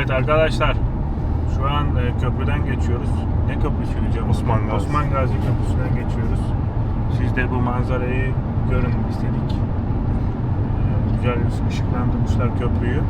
Evet arkadaşlar şu an e, köprüden geçiyoruz. Ne köprüsü diyeceğim? Osman Gazi. Osman Gazi Köprüsü'nden geçiyoruz. Siz de bu manzarayı görün istedik. E, Güzel ışıklandırmışlar köprüyü.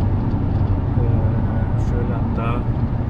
E, Şöyle hatta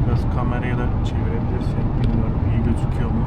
biraz kamerayı da çevirebilirsek bilmiyorum iyi gözüküyor mu?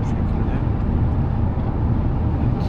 Bu şekilde. Evet.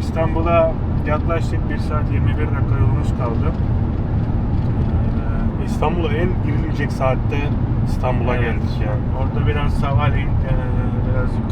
İstanbul'a yaklaşık 1 saat 21 dakika yolumuz kaldı. İstanbul'a en girilmeyecek saatte İstanbul'a Evet. geldik yani. Orada biraz sabahleyin birazcık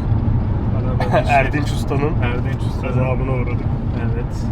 araba Erdinç Usta'nın Erdinç Usta. gazabına uğradık. Evet.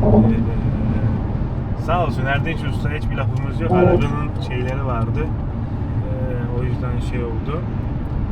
Ee, sağ olsun Erdinç Usta hiçbir lafımız yok. Arabanın şeyleri vardı. Ee, o yüzden şey oldu.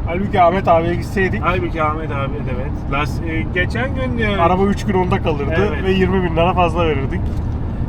Halbuki Ahmet abiye gitseydik Halbuki Ahmet abi evet. Las, e, geçen gün e, araba 3 gün onda kalırdı Evet. ve 20 bin lira fazla verirdik.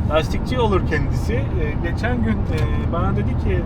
Lastikçi olur kendisi. Ee, geçen gün e, bana dedi ki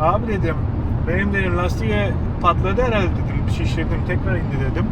abi dedim benim dedim lastiğe patladı herhalde dedim şişirdim tekrar indi dedim.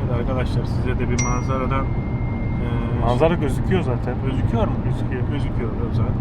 Evet arkadaşlar size de bir manzaradan e, Manzara gözüküyor zaten. Gözüküyor mu? Gözüküyor. Gözüküyor o zaman.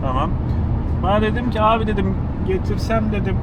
Tamam. Bana dedim ki abi dedim getirsem dedim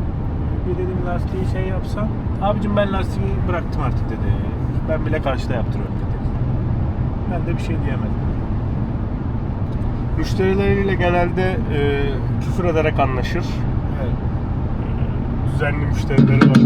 bir dedim lastiği şey yapsam. Abicim ben lastiği bıraktım artık dedi. Ben bile karşıda yaptırıyorum dedi. Ben de bir şey diyemedim. Müşterileriyle genelde e, küfür ederek anlaşır. Evet. Düzenli müşterileri var.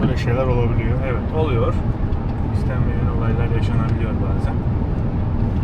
Böyle şeyler olabiliyor. Evet oluyor. İstenmeyen olaylar yaşanabiliyor bazen.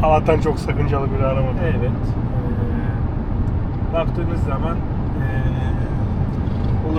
Allah'tan çok sakıncalı biri aramadı. Evet. Ee, baktığınız zaman ee.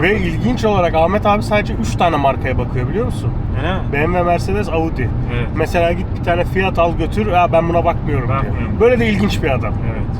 Ve ilginç olarak Ahmet abi sadece 3 tane markaya bakıyor biliyor musun? Öyle mi? BMW, Mercedes, Audi. Evet. Mesela git bir tane Fiat al götür, ha ben buna bakmıyorum diyor. Bakmıyorum. Böyle de ilginç bir adam. Evet.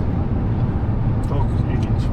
Çok ilginç.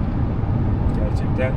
Gerçekten.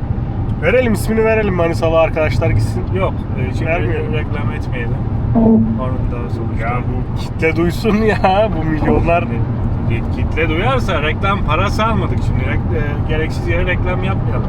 Verelim ismini verelim Manisalı arkadaşlar gitsin. Yok. E, şimdi Vermiyorum. reklam etmeyelim. Onun da sonuçta. Ya bu kitle duysun ya bu milyonlar. Ki- kitle duyarsa reklam parası almadık şimdi. E, gereksiz yere reklam yapmayalım.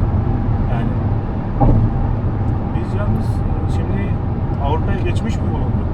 Yani. Biz yalnız e, şimdi Avrupa'ya geçmiş mi bulunduk?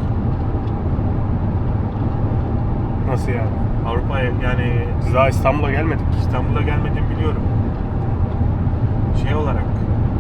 Nasıl yani? Avrupa'ya yani Biz daha İstanbul'a gelmedik. İstanbul'a gelmedim biliyorum. Şey olarak,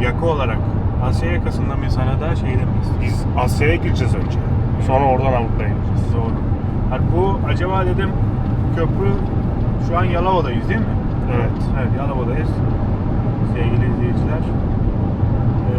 yakı olarak Asya yakasında mı sana da şeyde miyiz? Biz Asya'ya gireceğiz önce. Sonra oradan Avrupa'ya gideceğiz. Doğru. Hani bu acaba dedim köprü şu an Yalova'dayız değil mi? Evet. Evet Yalova'dayız. Sevgili izleyiciler. Ee,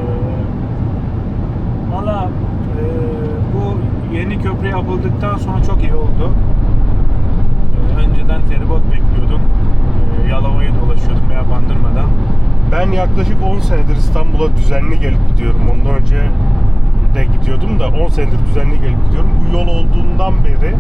Valla e, bu yeni köprü yapıldıktan sonra çok iyi oldu. Ee, önceden feribot bekliyordum. Ee, Yalova'yı dolaşıyordum veya Bandırma'dan. Ben yaklaşık 10 senedir İstanbul'a düzenli gelip gidiyorum. Ondan önce de gidiyordum da 10 senedir düzenli gelip gidiyorum. Bu yol olduğundan beri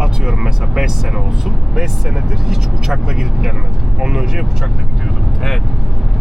atıyorum mesela 5 sene olsun. 5 senedir hiç uçakla gidip gelmedim. Ondan önce hep uçakla gidiyordum. Evet.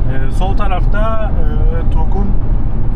Ee, sol tarafta e, TOG'un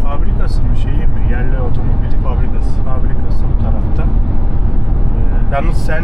fabrikası mı şeyi mi? Yerli otomobil fabrikası. Fabrikası bu tarafta. Yalnız sen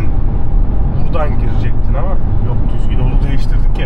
buradan girecektin ama yok düz yolu değiştirdik ya.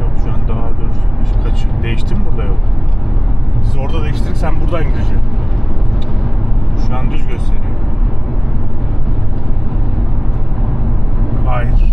Yok şu an daha doğrusu kaç değişti mi burada yok? Biz orada değiştirdik sen buradan gireceksin. Şu an düz gösteriyor. Hayır.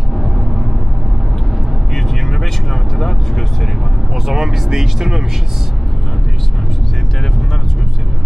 125 kilometre daha düz gösteriyor bana. O zaman biz değiştirmemişiz. Güzel değiştirmemiş. Senin telefonda nasıl gösteriyor?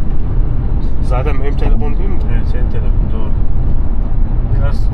Zaten benim telefon değil mi? Evet senin telefon doğru. Biraz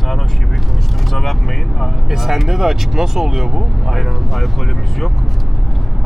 sarhoş gibi konuştuğumuza bakmayın. E sende de açık nasıl oluyor bu? Aynen alkolümüz yok.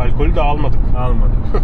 Alkolü de almadık. Almadık.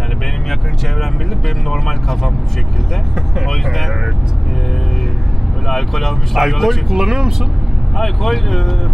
yani benim yakın çevrem bilir, benim normal kafam bu şekilde. O yüzden Evet. eee, böyle alkol almışlar. Alkol kullanıyor musun? Alkol eee,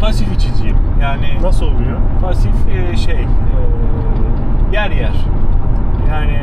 pasif içiciyim. Yani Nasıl oluyor? pasif eee, şey eee, yer yer. Yani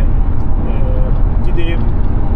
eee, gideyim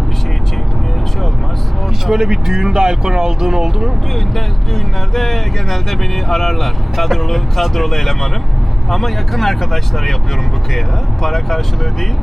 bir şey içeyim eee, şey olmaz. Hiç Ortam- böyle bir düğünde alkol aldığın oldu mu? Düğünde, düğünlerde genelde beni ararlar. Kadrolu kadrolu elemanım. Ama yakın arkadaşlara yapıyorum bu kıyağı. Para karşılığı değil.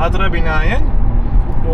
Adra binaen eee,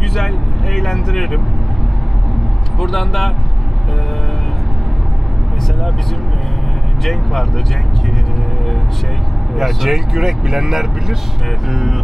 güzel eğlendiririm. Buradan da eee, mesela bizim eee, Cenk vardı. Cenk eee, şey Ya Cenk Yürek bilenler bilir. Evet.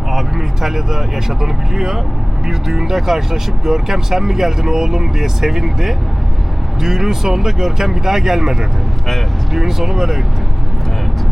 Ee, abimin İtalya'da yaşadığını biliyor. Bir düğünde karşılaşıp Görkem sen mi geldin oğlum diye sevindi. Düğünün sonunda Görkem bir daha gelme dedi. Evet. Düğünün sonu böyle bitti. Evet.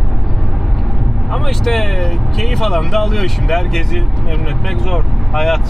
Ama işte keyif alan da alıyor şimdi. Herkesi memnun etmek zor. Hayat.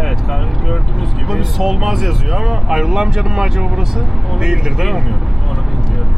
Evet gördüğünüz gibi. Burada bir solmaz yazıyor ama Ayrıl amcanın mı acaba burası? Onu Değildir değil mi? bilmiyorum. Onu bilmiyorum.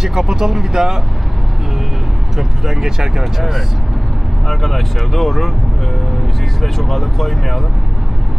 Bence kapatalım bir daha e, köprüden geçerken açarız. Evet. Arkadaşlar doğru. Ee, sizi de çok alıkoymayalım.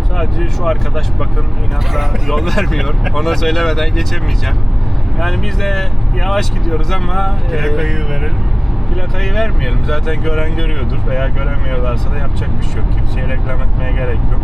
Sadece şu arkadaş bakın inatla yol vermiyor. Ona söylemeden geçemeyeceğim. Yani biz de yavaş gidiyoruz ama e, Plakayı verelim. plakayı vermeyelim. Zaten gören görüyordur veya göremiyorlarsa da yapacak bir şey yok. Kimseye reklam etmeye gerek yok.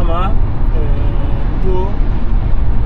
Ama e, bu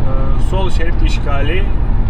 e, sol şerit işgali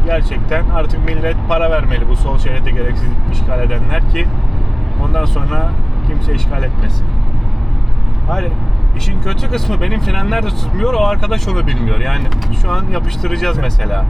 gerçekten artık millet para vermeli bu sol şeridi gereksiz işgal edenler ki ondan sonra kimse işgal etmesin. Hayır, işin kötü kısmı benim frenler de tutmuyor, o arkadaş onu bilmiyor. Yani şu an yapıştıracağız mesela.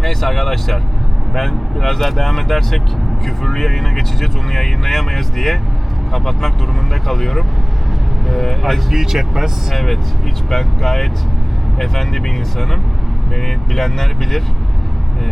Neyse arkadaşlar, ben biraz daha devam edersek küfürlü yayına geçeceğiz, onu yayınlayamayız diye kapatmak durumunda kalıyorum. Ee, hiç etmez. Evet, hiç ben gayet efendi bir insanım. Beni bilenler bilir. Ee,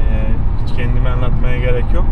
hiç kendimi anlatmaya gerek yok.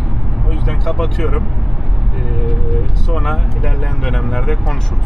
O yüzden kapatıyorum. Ee, sonra ilerleyen dönemlerde konuşuruz.